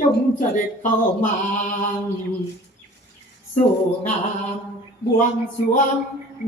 จงเสด็จเข้ามาสู่งานบวงสรวง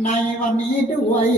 ในวันนี้ด้วย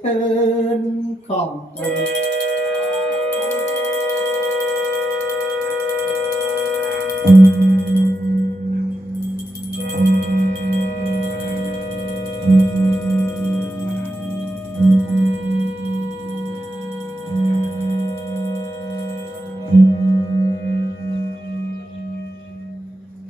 เตือนของตนอ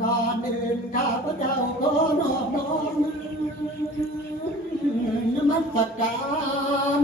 ก่อนอื่นข้าพระเจ้าขอนอบน้อมนมัสการ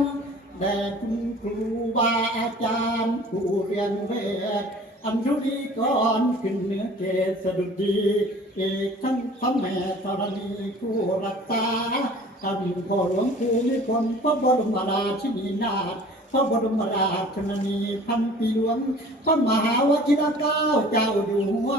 แด่คุณครูบาอาจารย์ผู้เรียนเวทอัญชุลีก่อนขึ้นเหนือเกศดุดีเอกทั้งพระแม่ธรณีผู้รักษาท่านพ่อหลวงปู่มิคนพระบรมราชินีนาถพระบรมราชชนนีพันปีหลวงพระมหาวชิรเกล้าเจ้าอยู่หัว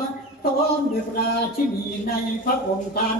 ต้อมด้วยพระราชินีในพระองค์ท่าน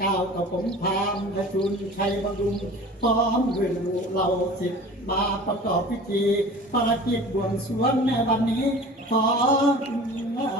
ก้าวกับผมพามกระชุนชัยบำรุงพร้อมด้วยลูกเราสิทธิ์มาประกอบพิธีภารกิจบวงสรวงในวันนี้ ขอ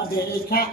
เดชะ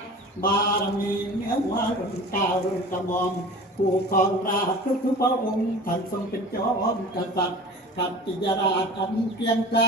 บารมีเหนื้อหัวรุ่นกาวรุ่นกระหมอมผู้ครองราชทุกทุกพระองค์ท่านทรงเป็นจอมกษัตริย์ขัดกิจราชอันเกรียงไกร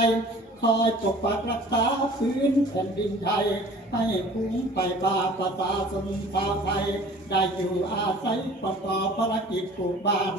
คอยปกปักรักษาพื้นแผ่นดินไทย ให้คุ้มไปบาประชาชนชาไทย ได้อยู่อาศัยประกอบภารกิจปลูกบ้าน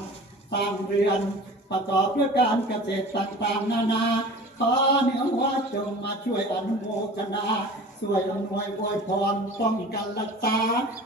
สร้างเรือนประกอบเพื่อการเกษตรต่างๆนานา ขอเหนือหัวจงมาช่วยอนุโมทนาช่วยอำนวยอวยพรป้องกันรักษา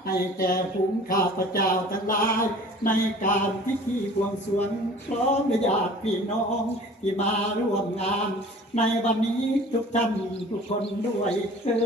ให้แก่ภูมิข้าพเจ้าทั้งหลาย ในการพิธีบวงสรวงพร้อมญาติพี่น้องที่มาร่วมงาน ในวันนี้ทุกท่านทุกคนด้วยเถิ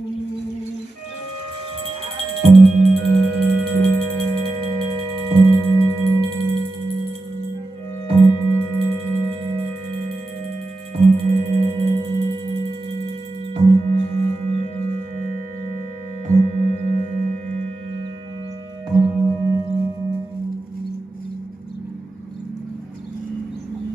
ด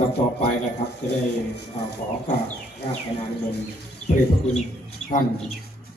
ำดับต่อไปนะครับ จะได้เอ่อขอกราบราชนานิมนต์พระเดชพระคุณท่าน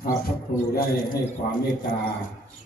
พระพระครูได้ให้ความเมตตา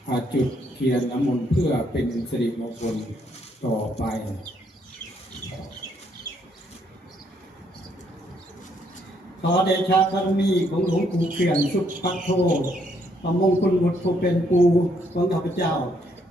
อาจุดเทียนน้ำมนต์เพื่อเป็นสิริมงคลต่อไปขอเดชะบารมีของหลวงปู่เขื่อนสุขพัทโทพระมงคลบุตรผู้เป็นปูของข้าพเจ้า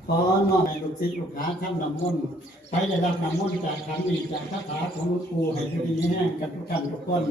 ขอน้อมให้ลูกศิษย์ลูกหาท่านนำมนต์ใครได้รับนำมนต์จากคำนี้จากคาถาของหลวงปู่ให้ทุกทีแห้งกันทุกท่านทุกคน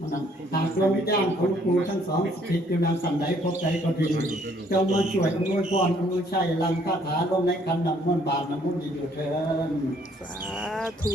มันหากดวงวิญญาณของหลวงปู่ทั้งสองสิทธิ์อยู่นานสันไดพบใจก็ดีจงมาช่วยอำนวยพรอำนวยชัยลังคาถาลงในคันนำมนต์บาทนำมนต์ดีอยู่เถิดสาธุ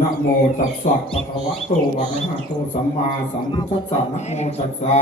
นะโมตัสสะภะคะวะโตอะระหะโตสัมมาสัมพุทธัสสะนะโมตัสสะ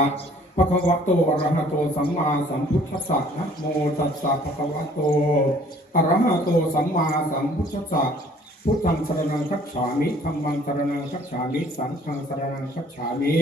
ภะคะวะโตอะระหะโตสัมมาสัมพุทธัสสะนะโมตัสสะภะคะวะโตอะระหะโตสัมมาสัมพุทธัสสะพุทธังสรณังคัจฉามิธัมมังสรณังคัจฉามิสังฆังสรณังคัจฉามิ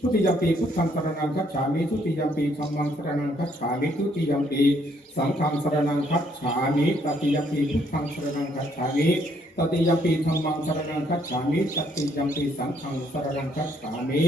ทุติยมปีพุทธังสรณังคัจฉามิทุติยมปีธัมมังสรณังคัจฉามิทุติยมปีสังฆังสรณังคัจฉามิตติยมปีพุทธังสรณังคัจฉามิ ตติยมปีธรรมังสารณังคัจฉามิตติยมปีสังฆังสารณังคัจฉามิ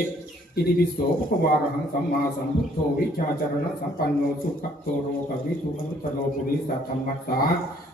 อิติปิโสภควารหังสัมมาสัมพุทโธวิชาจารณสัมปันโนสุขโตโรกวิทุอนุตตโรปุริสัธรรมัสสา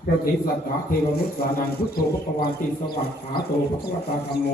ปฏิสัทธาเทวมุตสานังพุทโธภควาติสวัสขาโตภควตาธรรมโม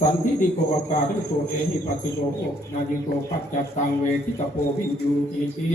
สันทิติโกวการิโตเอหิปัสสิโกนายิโกปัจจัตตังเวทิตาโพวินยูทีที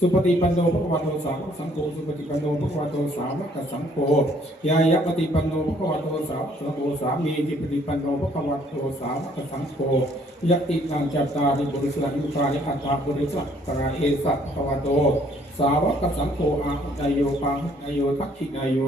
สุปฏิปันโนภควโตสาวกสังโฆสุปฏิปันโนภควโตสาวกสังโฆยายะปฏิปันโนภควโตสาวกโตสามีจิปฏิปันโนภควโตสาวกสังโฆยะติตังจัตตาริบุริสละยุคานิอัตตาบุริสละตระเอสัพภวโตสาวกสังโฆอาหุนายโยปังนายโยทักขินายโย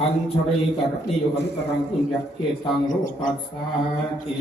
อัญชริกรณิโยหันตรังปุญญเกตังโลกัสสาติ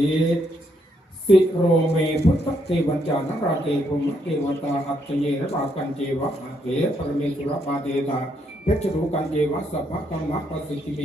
สิโรเมพุทธเทวันจานราเตภุมเทวตาอัจเยระรากันเจวะอาเถปรเมสุรปาเดตาเพชรรูกันเจวะสัพพะกรรมะปสิทิเม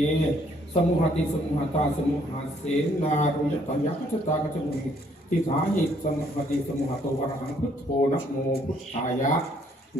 สมุหติสมุหตาสมุหาเสนารุยตัญญกัจตากจมุทิสาหิสมุหติสมุหโตวรหังพุทโธนะโมพุทธายะ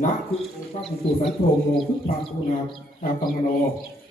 นะคือพระกุสันโธโมพุทธาคุณากัมมโน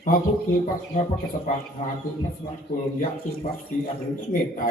พระพุทธคือพระพระพักสปะหาคือพระสมัครกุลยะคือพระศรีอริยเมตไตร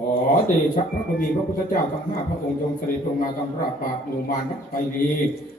ขอเดชะพระบรมีพระพุทธเจ้าทั้งห้าพระองค์จงเสด็จลงมากำราบปราบหมู่มานักไปดี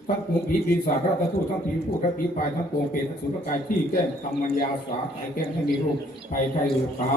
ทั้งปวงผีปีศาจราชทูตทั้งผีผู้ทั้งผีพายทั้งปวงเปรตทั้งสุรกายที่แกล้งทำมัญญาสาไายแกล้งให้มีรูปภัยไทยรูปา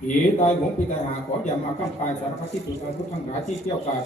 ผีตายหงปีตายหาขออย่ามาก้ำกายสารพัดที่สุดทั้งพุทธทั้งหลายที่เกี่ยวกับ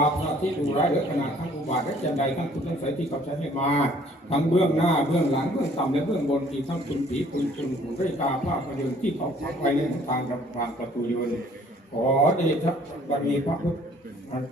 าปหน้าที่ดูร้ายเหลือขนาดทั้งอุบาทและจันใดทั้งคุณทั้งสายที่เขาใช้ให้มา ทั้งเบื้องหน้าเบื้องหลังเบื้องต่ำและเบื้องบนที่ทั้งคุณผีคุณคุณหูได้ตาภาพประโยชน์ที่เขาพักไว้ในทางกับทางประตูยนต์ ขอเดชะบารมีพระพุทธ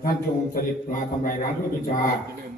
ท่านจงเสด็จมาทำลายร้านด้วยวิชา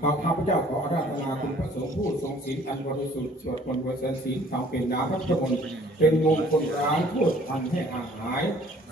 ข้าข้าพเจ้าขออาราธนาคุณพระสงฆ์ผู้ทรงศีลอันบริสุทธิ์สวดมนต์บริสุทธิ์ศีลทำเป็นน้ำพระพุทธมนต์เป็นมงคลร้านโทษทันให้ห่างหาย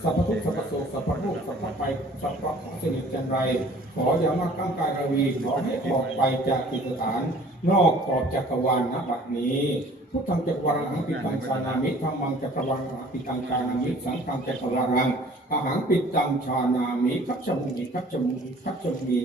สัพพทุกสัพพโศกสัพพโรคสัพพภัยสัพพะของสนิทจันไร ขออย่ามาก้างกายระวีขอให้ออกไปจากกิจสถาน นอกขอบจักรวาลณบัดนี้พุทธังจักรวาลังปิตังชานามิธรรมังจักรวังปิตังชานามิสังฆังจักรวาลังอาหังปิตังชานามิคัจฉมุนิคัจฉมุนิคัจฉมุนิ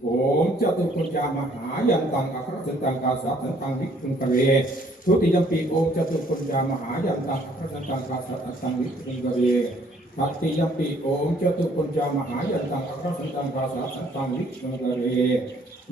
โอมเจ้าตุปัญญามหายันตังอัครสันตังกาสาสันตังวิคุงกะเรทุติยมปีโอมเจ้าตุปัญญามหายันตังอัครสันตังกาสาสันตังวิคุงกะเร ปัตติยปิโอมจตุปุญจามหายันตังอัครสันตังภาษาสันตังวิขังกะเร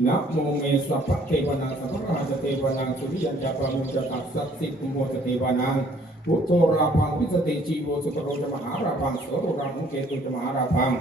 นะโมเมสัพพเทวนังสัพพะราเทวนังสุริยันจัปามุจตัสสัตสิกุโมจเทวนังพุทโธราพังวิสติจีโวสุตโรจมหาราพังโสโรรามุเกตุจมหาราพัง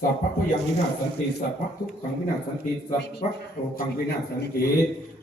สัพพะพยังวินาศสันติสัพพะทุกขังวินาศสันติสัพพะโรคังวินาศสันติ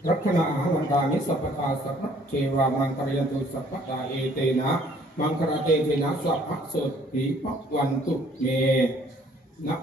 รักขณาอาวันตานิสัพพะตาสัพพะเทวามังกรยันตุสัพพะตาเอเตนะมังคลาเตเทนะสัพพะโสติปักวันตุเมนะ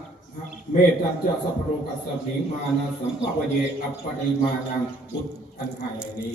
เมตัญจะสัพพโรกัสสมิมานะสัมภวเยอัปปริมาณังพุทธันให้นี้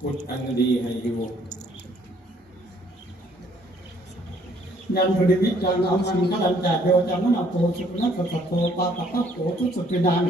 พุทธันดีให้อยู่ ยันตุดิวิจังอามันขลันจาโยจามนาโปสุนัสสะโตปาตะปะโขทุสุตินัง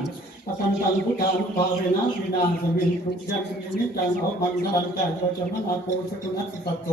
ปะกันตังพุทธานุภาเวนะวินาสวินทุยันตุดิวิจังอามันขดันจาโยจามนาโพสุนัสสะโท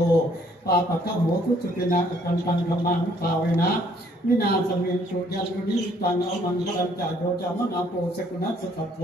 ปาปะปะโขทุสุตินังปะกันตังธรรมังภาเวนะวินาสวินทุยันตุดิวิจังอามันขดันจาโยจามนาโพสุนัสสะโท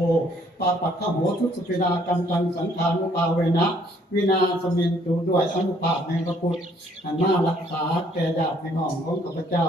ปาปะปะโขทุสุตินากันตังสังฆานุภาเวนะวินาสมินตุด้วยอนุภาพแห่งพระพุทธอันน่ารักษาแก่ญาติพี่น้องของข้าพเจ้า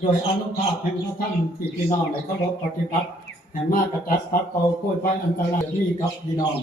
โดยอนุภาพแห่งพระท่านที่พี่น้องได้เคารพปฏิบัติ แห่งมากกระจัดปัดเป่าพูดไว้อันตรายนี้กับพี่น้อง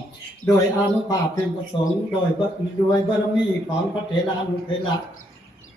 โดยอนุภาพแห่งประสงค์โดยบด้วยบารมีของพระเถรานุเถระ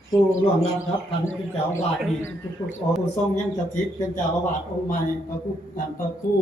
ผู้ร่วมรับครับท่านเป็นเจ้าอาวาสอีกทุกๆองค์ผู้ทรงยังสถิตเป็นเจ้าอาวาสองค์ใหม่พระผู้นำพระผู้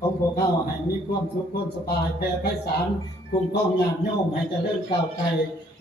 ของพวกเขาให้มีความสุขความสบายแผ่ไพศาลคุ้มครองญาติโยมให้เจริญก้าวไกล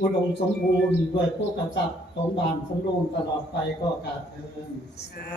อุดมสมบูรณ์ด้วยผู้กษัตริย์สมบานสมบูรณ์ตลอดไปก็กาเทินสา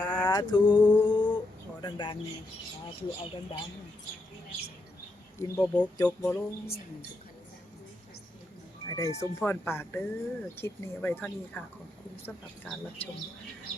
ธุ ดังๆเนี่สาธุเอาดังๆกินบบกจกบ่ลงให้ได้สมพรปากเด้อคลิปนี้ไว้เท่านี้ค่ะ ขอบคุณสำหรับการรับชม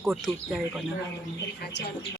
กดถูกใจก่อนนะคะวันนี้